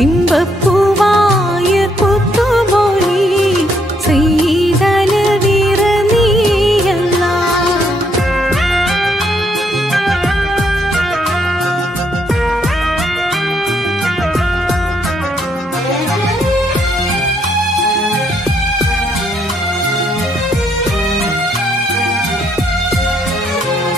இன்பப்பு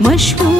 मे